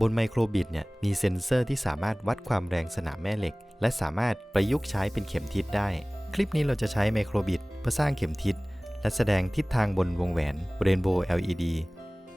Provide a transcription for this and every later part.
บนไมโครบิดเนี่ยมีเซ็นเซอร์ที่สามารถวัดความแรงสนามแม่เหล็ก และสามารถประยุกต์ใช้เป็นเข็มทิศได้ คลิปนี้เราจะใช้ไมโครบิดเพื่อสร้างเข็มทิศ และแสดงทิศทางบนวงแหวน Rainbow LED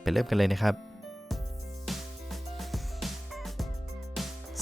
ไปเริ่มกันเลยนะครับ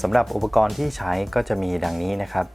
สำหรับอุปกรณ์ที่ใช้ก็จะมีดังนี้นะครับ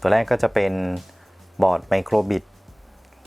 ตัวแรกก็จะเป็นบอร์ดไมโครบิด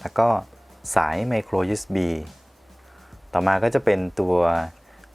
แล้วก็สายไมโคร USB ต่อมาก็จะเป็นตัว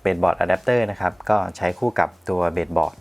เบดบอร์ดอะแดปเตอร์นะครับ ก็ใช้คู่กับตัวเบดบอร์ด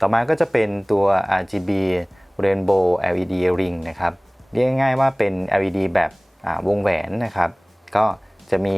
ต่อมาก็จะเป็นตัว RGB Rainbow LED Ring นะครับ เรียกง่ายๆว่าเป็น LED แบบวงแหวนนะครับ ก็จะมี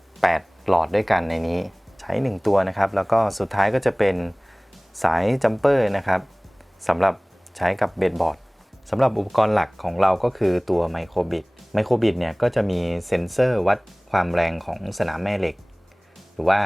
8 หลอดด้วยกันในนี้ ใช้ 1 ตัวนะครับ แล้วก็สุดท้ายก็จะเป็นสายจัมเปอร์นะครับสำหรับใช้กับเบดบอร์ดสำหรับอุปกรณ์หลักของเราก็คือตัวไมโครบิดไมโครบิดเนี่ยก็จะมีเซ็นเซอร์วัดความแรงของสนามแม่เหล็ก หรือว่า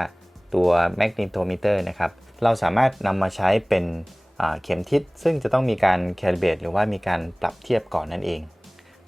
ตัวแมกนิโทมิเตอร์นะครับ เราสามารถนำมาใช้เป็นเข็มทิศ ซึ่งจะต้องมีการแคลิเบรตหรือว่ามีการปรับเทียบก่อนนั่นเอง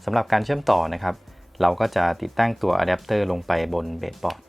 สำหรับการเชื่อมต่อนะครับ เราก็จะติดตั้งตัวอะแดปเตอร์ลงไปบนเบสบอร์ด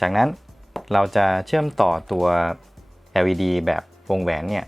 จากนั้นเราจะเชื่อมต่อตัว LED แบบวงแหวนเนี่ย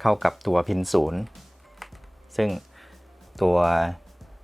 เข้ากับตัวพินศูนย์ซึ่งตัว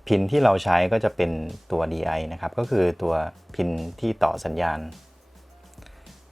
พินที่เราใช้ก็จะเป็นตัว DI นะครับ ก็คือตัวพินที่ต่อสัญญาณ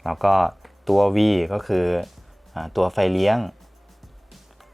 แล้วก็ตัว V ก็คืออตัวไฟเลี้ยง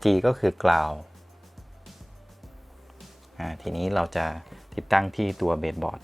G ก็คือกลาวทีนี้เราจะติดตั้งที่ตัวเบสบอร์ด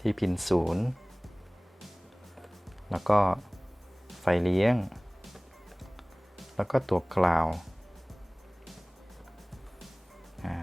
ที่พินศูนย์แล้วก็ไฟเลี้ยง แล้วก็ตัวกลาว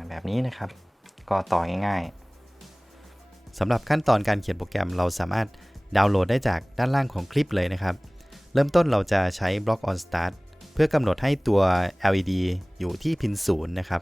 แบบนี้นะครับ ก็ต่อง่ายๆสำหรับขั้นตอนการเขียนโปรแกรมเราสามารถ ดาวน์โหลดได้จากด้านล่างของคลิปเลยนะครับ เริ่มต้นเราจะใช้บล็อก on start เพื่อกำหนดให้ตัว LED อยู่ที่พินศูนย์นะครับ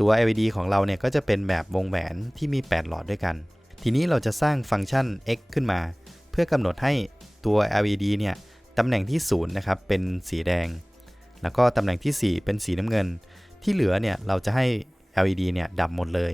ตัว LED ของเราเนี่ยก็จะเป็นแบบวงแหวนที่มี 8 หลอดด้วยกัน ทีนี้เราจะสร้างฟังก์ชัน x ขึ้นมา เพื่อกำหนดให้ตัว LED เนี่ยตำแหน่งที่0นะครับเป็นสีแดง แล้วก็ตำแหน่งที่ 4 เป็นสีน้ำเงิน ที่เหลือเนี่ยเราจะให้ LED เนี่ยดับหมดเลย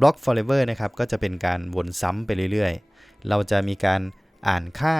Block Forever นะครับก็จะเป็นการวนซ้ำไปเรื่อยๆ เราจะมีการอ่านค่า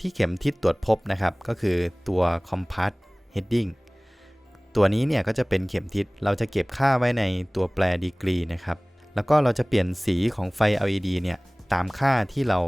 ที่เข็มทิศตรวจพบนะครับ ก็คือตัว Compass Heading ตัวนี้เนี่ยก็จะเป็นเข็มทิศ เราจะเก็บค่าไว้ในตัวแปรดีกรีนะครับ แล้วก็เราจะเปลี่ยนสีของไฟ LED เนี่ยตามค่าที่เรา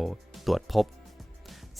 ตรวจพบ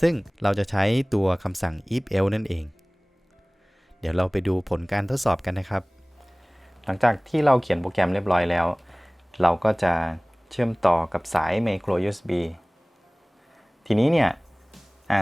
ซึ่งเราจะใช้ตัวคำสั่ง if else นั่นเอง เดี๋ยวเราไปดูผลการทดสอบกันนะครับ หลังจากที่เราเขียนโปรแกรมเรียบร้อยแล้ว เราก็จะเชื่อมต่อกับสาย micro USB ทีนี้เนี่ย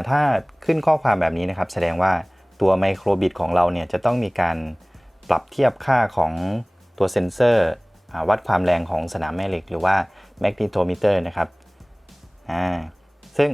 ถ้าขึ้นข้อความแบบนี้นะครับ แสดงว่าตัวไมโครบิตของเราเนี่ยจะต้องมีการปรับเทียบค่าของตัวเซ็นเซอร์ วัดความแรงของสนามแม่เหล็ก หรือว่าแมกนิโทมิเตอร์นะครับซึ่ง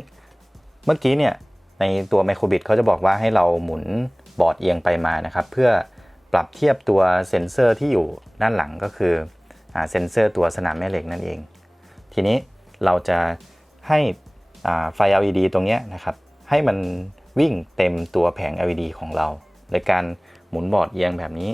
เมื่อกี้เนี่ยในตัวไมโครบิตเขาจะบอกว่าให้เราหมุนบอร์ดเอียงไปมานะครับ เพื่อปรับเทียบตัวเซ็นเซอร์ที่อยู่ด้านหลังก็คือ เซ็นเซอร์ตัวสนามแม่เหล็กนั่นเอง ทีนี้เราจะให้ไฟ LED ตรงนี้นะครับ ให้มันวิ่งเต็มตัวแผง LED ของเรา โดยการหมุนบอร์ดเอียงแบบนี้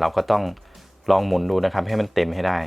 เราก็ต้องลองหมุนดูนะครับให้มันเต็มให้ได้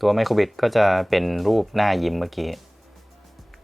ตัวไมโครบิตก็จะเป็นรูปหน้ายิ้มเมื่อกี้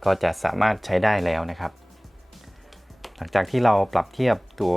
ก็จะสามารถใช้ได้แล้วนะครับ หลังจากที่เราปรับเทียบตัว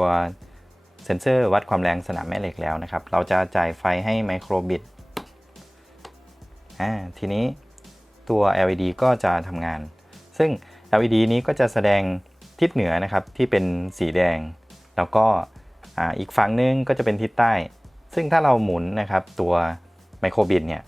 เซ็นเซอร์วัดความแรงสนามแม่เหล็กแล้วนะครับ เราจะจ่ายไฟให้ไมโครบิตทีนี้ตัว LED ก็จะทำงาน ซึ่ง LED นี้ก็จะแสดงทิศเหนือนะครับที่เป็นสีแดง แล้วก็อีกฝั่งนึงก็จะเป็นทิศใต้ ซึ่งถ้าเราหมุนนะครับตัวไมโครบิตเนี่ย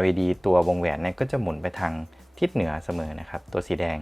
LED ตัววงแหวนเนี่ยก็จะหมุนไปทางทิศเหนือเสมอนะครับ ตัวสีแดง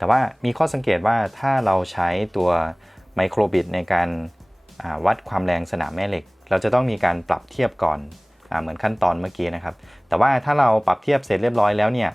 แต่ว่ามีข้อสังเกตว่าถ้าเราใช้ตัวไมโครบิตในการวัดความแรงสนามแม่เหล็ก เราจะต้องมีการปรับเทียบก่อนอเหมือนขั้นตอนเมื่อกี้นะครับ แต่ว่าถ้าเราปรับเทียบเสร็จเรียบร้อยแล้วเนี่ย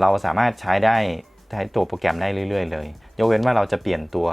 เราสามารถใช้ได้ใช้ตัวโปรแกรมได้เรื่อย ๆ เลย ยกเว้นว่าเราจะเปลี่ยนตัว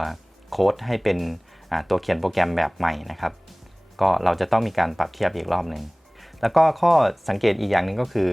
โค้ดให้เป็นตัวเขียนโปรแกรมแบบใหม่นะครับ ก็เราจะต้องมีการปรับเทียบอีกรอบหนึ่งแล้วก็ข้อสังเกตอีกอย่างหนึ่งก็คือ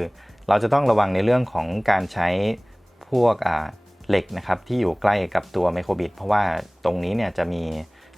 เราจะต้องระวังในเรื่องของการใช้พวก เหล็กนะครับที่อยู่ใกล้กับตัวไมโครบิตเพราะว่าตรงนี้เนี่ยจะมี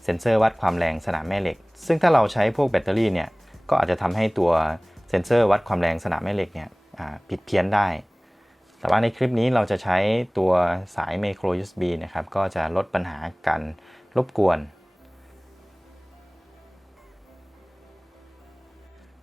เซ็นเซอร์วัดความแรงสนามแม่เหล็ก ซึ่งถ้าเราใช้พวกแบตเตอรี่เนี่ยก็อาจจะทำให้ตัวเซ็นเซอร์วัดความแรงสนามแม่เหล็กเนี่ยผิดเพี้ยนได้ แต่ว่าในคลิปนี้เราจะใช้ตัวสายไมโคร USB นะครับก็จะลดปัญหาการรบกวน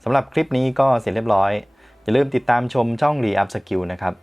สำหรับคลิปนี้ก็เสร็จเรียบร้อย อย่าลืมติดตามชมช่อง r e up Skill นะครับ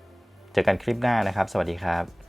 เจอกันคลิปหน้านะครับ สวัสดีครับ